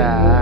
Dadah.